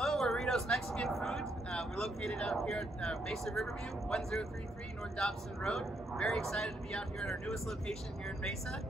Hello, we're Rito's Mexican Food. Uh, we're located out here at uh, Mesa Riverview, 1033 North Dobson Road. Very excited to be out here at our newest location here in Mesa.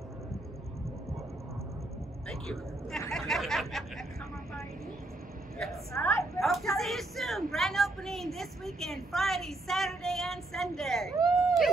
Thank you. Come on by and eat. Yes. All right, Hope to see you soon. Grand opening this weekend, Friday, Saturday, and Sunday. Woo!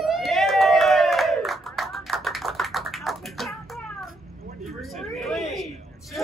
Count down. Three, two,